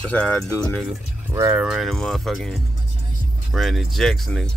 That's how I do, nigga. Ride around the motherfucking Randy Jackson, nigga.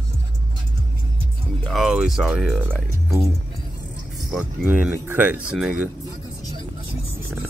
We always out here like, boo, fuck you in the cuts, nigga.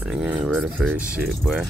I ain't ready for this shit, boy.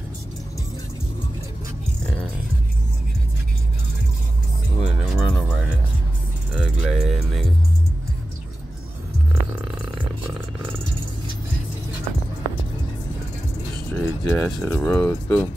Straight jazz should have rolled through.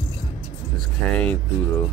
Just came through though.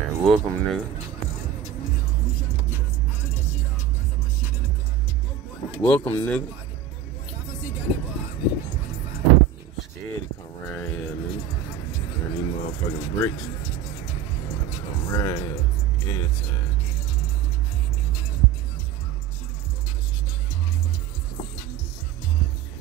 And welcome, nigga. Welcome, nigga. I'm scared to come around here, nigga. Turn these motherfucking bricks. Come around here anytime.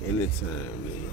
Anytime, nigga.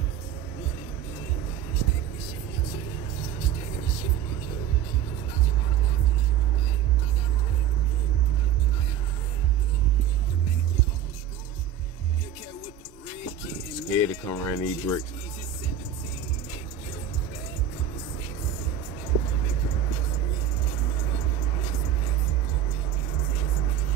Scared to come around these bricks.